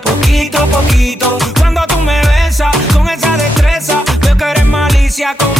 poquito a poquito. Cuando tú me besas con esa destreza, veo que eres malicia con.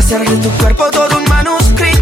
Hacer de tu cuerpo todo un manuscrito.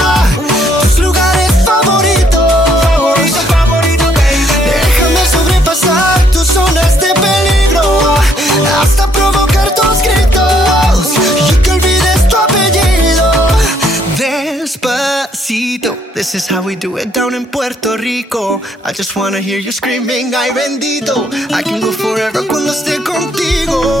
This is how we do it down in Puerto Rico. I just wanna hear you screaming, ay bendito. I can go forever cuando esté contigo.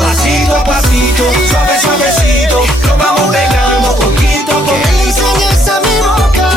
Pasito a pasito, suave, suavecito. Nos vamos pegando poquito a Que poquito. enseñes a mi boca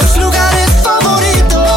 tus lugares favoritos.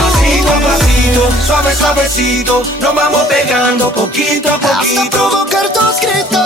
Pasito a pasito, suave, suavecito. Nos vamos pegando poquito a Hasta poquito. provocar tus gritos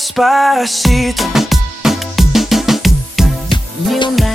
Despacito. Ni una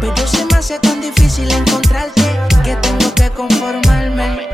Pero se me hace tan difícil encontrarte que tengo que conformarme.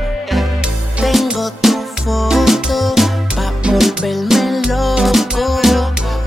Tengo tu foto pa' volverme loco.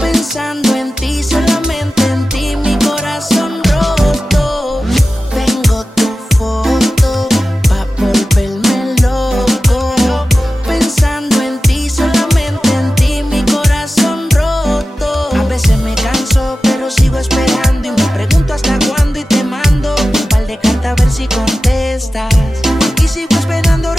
Pensando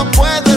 no puedo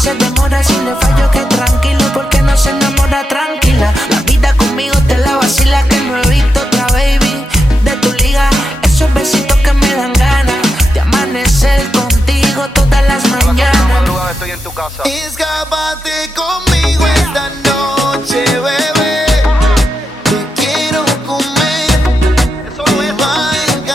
se demora Si le fallo que tranquilo porque no se enamora tranquila. La vida conmigo te la vacila que no he visto otra baby De tu liga. Esos besitos que me dan ganas De amanecer contigo todas las mañanas. Escápate conmigo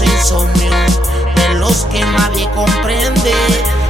de los que nadie comprende,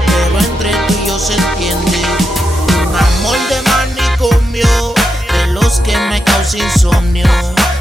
pero entre tú y yo se entiende. Un amor de manicomio, de los que me causa insomnio,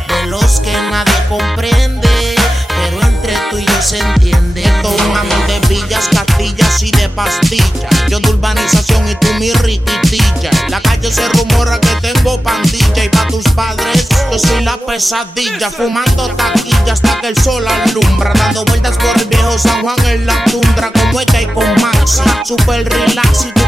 de los que nadie comprende, pero entre tú y yo se entiende. Todo un amor de villas, castillas y de pastillas. Yo de urbanización y tú mi riquitilla. La calle se rumora que tengo pandilla y pa' tus padres yo soy la pesadilla. Fumando taquilla hasta que el sol alumbra. Dando vueltas por el viejo San Juan en la tundra como es que hay con Maxi. Super relax y tú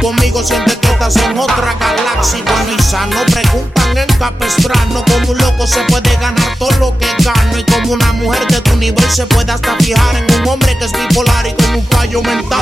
conmigo sientes que estás en otra galaxia. Bueno y sano, preguntan en Capestrano como un loco se puede ganar todo lo que gano. Y como una mujer de tu nivel se puede hasta fijar en un hombre que es bipolar y con un fallo mental.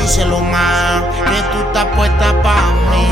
Díselo más, que tú estás puesta pa' mí.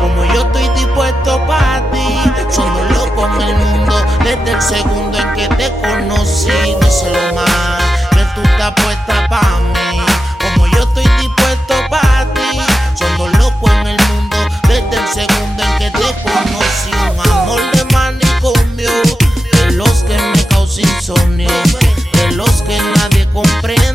Como yo estoy dispuesto pa' ti. Somos locos en el mundo desde el segundo en que te conocí.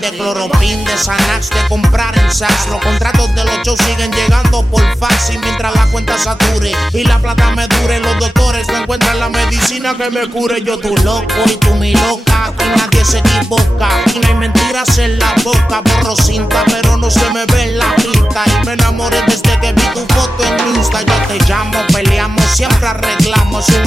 De cloropin, de Xanax, de comprar en Saks. Los contratos de los shows siguen llegando por fax y mientras la cuenta sature y la plata me dure, los doctores no encuentran la medicina que me cure. Yo tu loco y tú mi loca, aquí nadie se equivoca y no hay mentiras en la boca. Borro cinta, pero no se me ve en la pinta y me enamoré desde que vi tu foto en Insta. Yo te llamo, peleamos, siempre arreglamos. Un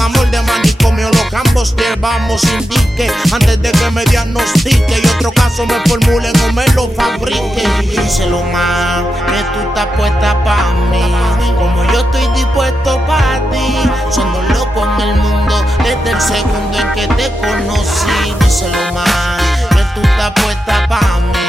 amor de manicomio, lo que ambos llevamos. Indique antes de que me diagnostique y otro caso me formulen o me lo fabrique. Díselo más, que tú estás puesta pa' mí. Como yo estoy dispuesto pa' ti. Somos locos en el mundo desde el segundo en que te conocí. Díselo más, que tú estás puesta pa' mí.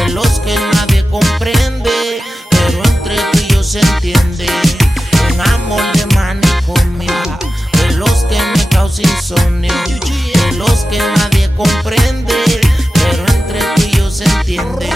De los que nadie comprende, pero entre tú y yo se entiende. Un amor de manicomio, de los que me causa insomnio, de los que nadie comprende, pero entre tú y yo se entiende.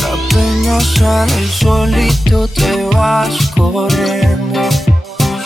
Apenas sale el solito te vas corriendo.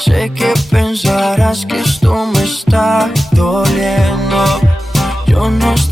Sé que pensarás que esto me está doliendo.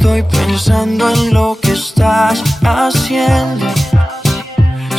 Estoy pensando en lo que estás haciendo.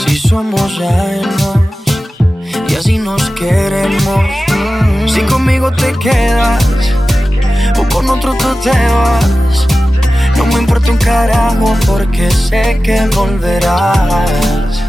Si somos años y así nos queremos. Si conmigo te quedas o con otro tú te vas. No me importa un carajo porque sé que volverás.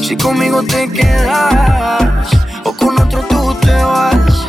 Si conmigo te quedas o con otro tú te vas.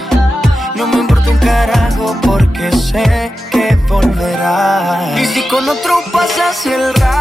No me importa un carajo porque sé que volverás. Y si con otro pasas el rato,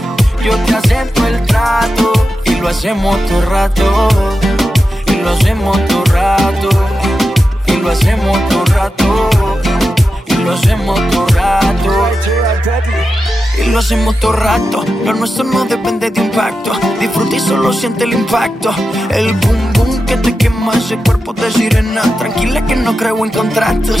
Y lo hacemos todo rato. Lo nuestro no depende de impacto. Disfruta y solo siente el impacto. El boom boom que te quema ese cuerpo de sirena. Tranquila que no creo en contratos.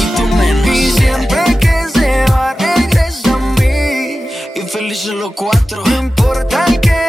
Y siempre que se va, regresa a mí. Y felices los cuatro. No importa el que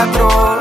cuatro.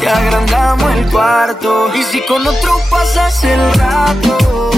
Te agrandamos el cuarto. Y si con otro pasas el rato,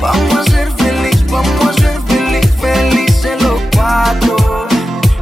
vamos a ser feliz, vamos a ser feliz, felices los cuatro.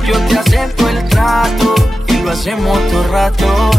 Yo te acepto el trato y lo hacemos todo rato.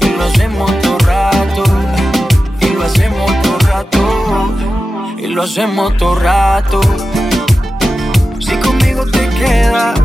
Y lo hacemos todo rato. Y lo hacemos todo rato. Y lo hacemos todo rato. Si conmigo te quedas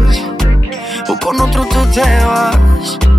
o con otro tú te vas.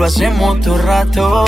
lo hacemos todo rato.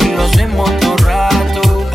Y lo hacemos todo rato.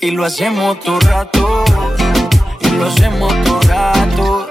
Y lo hacemos todo rato. Y lo hacemos todo rato.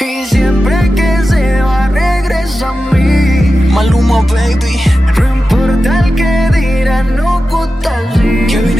Y siempre que se va, regresa a mí. Maluma, baby. No importa el que dirán, no gusta así.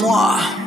Somos